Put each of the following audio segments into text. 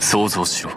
想像しろ。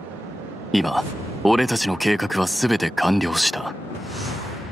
今俺たちの計画は全て完了した。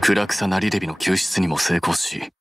暗草ナリレビの救出にも成功し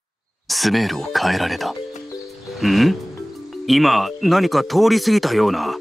スメールを変えられた。ん？今何か通り過ぎたような？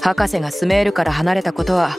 博士がスメールから離れたことは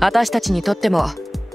私たちにとっても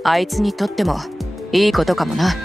あいつにとってもいいことかもな。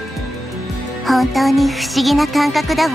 本当に不思議な感覚だわ。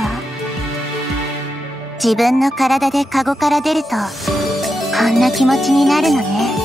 自分の体でカゴから出るとこんな気持ちになるのね。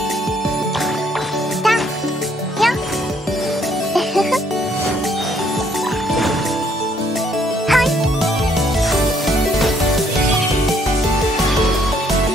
た。よはい。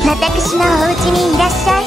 私のお家にいらっしゃい。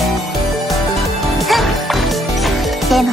でも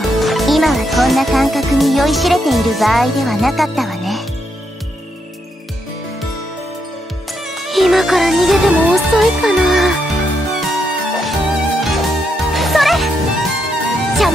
今はこんな感覚に酔いしれている場合ではなかったわね。今から逃げても遅いかな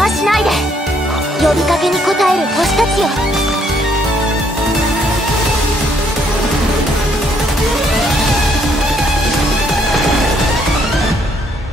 邪魔しないで。呼びかけに応える星たちよ。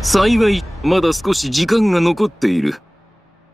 幸いまだ少し時間が残っている。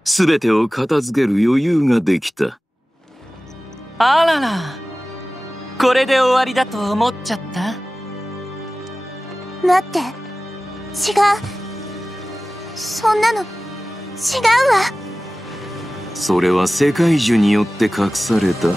全てを片付ける余裕ができた。あらら。これで終わりだと思っちゃった？待って。違う。そんなの違うわ。それは世界樹によって隠された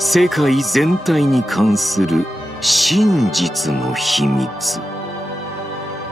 世界全体に関する真実の秘密。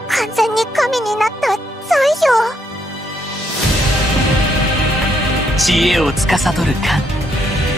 完全に神になった罪よ。知恵を司るか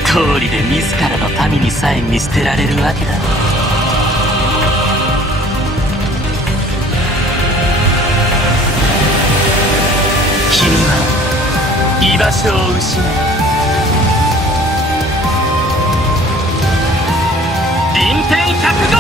通りで自らの民にさえ見捨てられるわけだは居場所を失う臨天百号。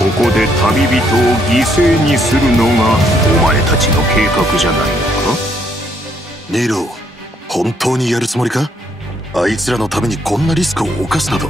ここで旅人を犠牲にするのがお前たちの計画じゃないのか？ネイロ本当にやるつもりか？あいつらのためにこんなリスクを冒すなど。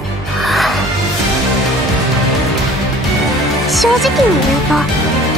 正直に言うと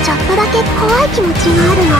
ちょっとだけ怖い気持ちがあるの。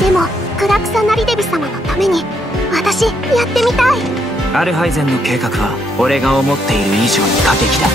でも暗草なりデビ様のために私やってみたい。アルハイゼンの計画は俺が思っている以上に過激だ。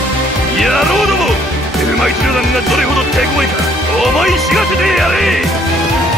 野郎どもエルマイテル団がどれほど手強いか思い知らせてやれ。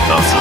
アサ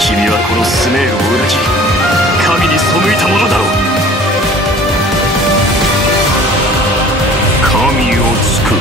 君はこのスメールを裏切り神に背いたものだろう。神を作る。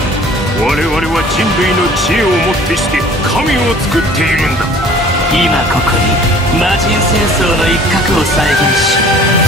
我々は人類の知恵をもってして神を作っているんだ今ここに魔人戦争の一角を再現し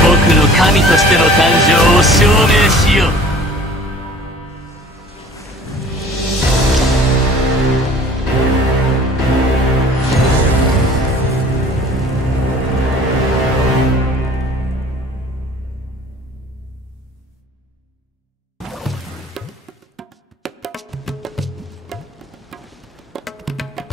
僕の神としての誕生を証明しよう。